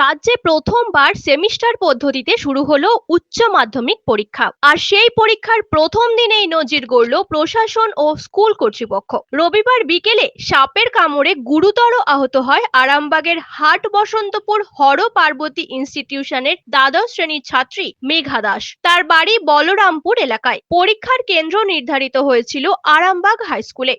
রাজ্যে প্রথমবার সেমিস্টার পদ্ধতিতে শুরু হলো উচ্চ মাধ্যমিক পরীক্ষা। আর সেই পরীক্ষার প্রথম দিনেই নজির গড়ল প্রশাসন ও স্কুল কর্তৃপক্ষ। রবিবার বিকেলে সাপের কামড়ে গুরুতর আহত হয় আরামবাগের হাট বসন্তপুর হর পার্বতী ইনস্টিটিউশনের দ্বাদশ শ্রেণির ছাত্রী মেঘা দাস। তার বাড়ি বলরামপুর এলাকায়। পরীক্ষার কেন্দ্র নির্ধারিত হয়েছিল আরামবাগ হাই স্কুলে।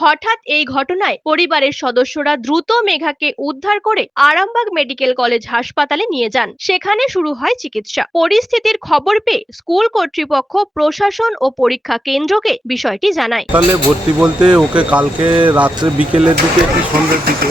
হঠাৎ এই ঘটনায় পরিবারের সদস্যরা দ্রুত মেঘাকে উদ্ধার করে আরামবাগ মেডিকেল কলেজ হাসপাতালে নিয়ে যান। সেখানে শুরু হয় চিকিৎসা। পরিস্থিতির খবর পেয়ে স্কুল কর্তৃপক্ষ, প্রশাসন ও পরীক্ষা কেন্দ্রকে বিষয়টি জানায়। তাহলে ভর্তি বলতে ওকে কালকে রাত্রে বিকেলের দিকে কি সন্ধ্যের দিকে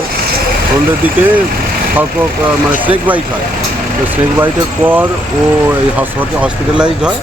সন্ধ্যের দিকে মানে স্নেক বাইট হয়। তো স্নেক বাইটের পর ও এই হসপিটালাইজড হয়।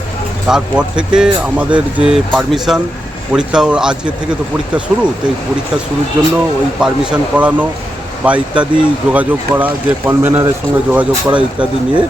তারপর থেকে আমাদের যে পারমিশন পরীক্ষা ওর আজকে থেকে তো পরীক্ষা শুরু, তো এই পরীক্ষা শুরুর জন্য ওই পারমিশন করানো বা ইত্যাদি যোগাযোগ করা যে কনভেনারের সঙ্গে যোগাযোগ করা ইত্যাদি নিয়ে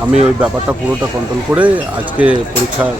আমি ওই ব্যাপারটা পুরোটা কন্ট্রোল করে আজকে পরীক্ষার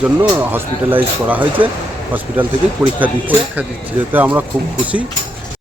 জন্য হসপিটালাইজ করা হয়েছে। হসপিটাল থেকেই পরীক্ষা দিচ্ছে। পরীক্ষা দিচ্ছে। যেতে আমরা খুব খুশি।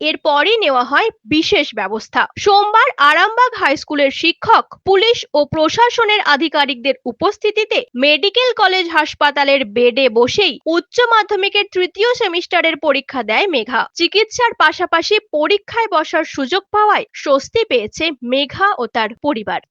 এরপরই নেওয়া হয় বিশেষ ব্যবস্থা সোমবার আরামবাগ হাই স্কুলের শিক্ষক পুলিশ ও প্রশাসনের আধিকারিকদের উপস্থিতিতে মেডিকেল কলেজ হাসপাতালের বেডে বসেই উচ্চ মাধ্যমিকের তৃতীয় সেমিস্টারের পরীক্ষা দেয় মেঘা চিকিৎসার পাশাপাশি পরীক্ষায় বসার সুযোগ পাওয়ায় স্বস্তি পেয়েছে মেঘা ও তার পরিবার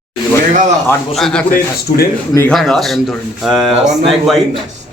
আট বছর। Student Megha Das. Snack bite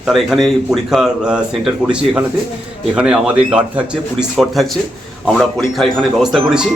তারা এখানে পরীক্ষার সেন্টার করেছি এখানেতে। এখানে আমাদের গার্ড থাকছে পুলিশ স্কট থাকছে। আমরা পরীক্ষা এখানে ব্যবস্থা করেছি।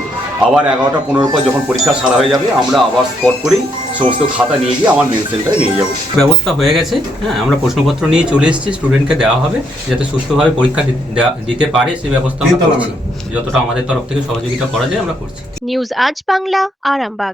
আবার এগারোটা পনেরো পর যখন পরীক্ষা সারা হয়ে যাবে আমরা আবার স্কট করেই সমস্ত খাতা নিয়ে গিয়ে আমার মেন সেন্টারে নিয়ে যাব। ব্যবস্থা হয়ে গেছে হ্যাঁ আমরা প্রশ্নপত্র নিয়ে চলে এসেছি স্টুডেন্টকে দেওয়া হবে যাতে সুস্থভাবে পরীক্ষা দিতে পারে সেই ব্যবস্থা আমরা করছি। যতটা আমাদের তরফ থেকে সহযোগিতা করা যায় আমরা করছি। নিউজ আজ বাংলা আরামবাগ।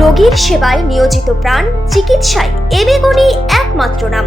রোগীর সেবায় নিয়োজিত প্রাণ চিকিৎসায় এবেগুনি একমাত্র নাম।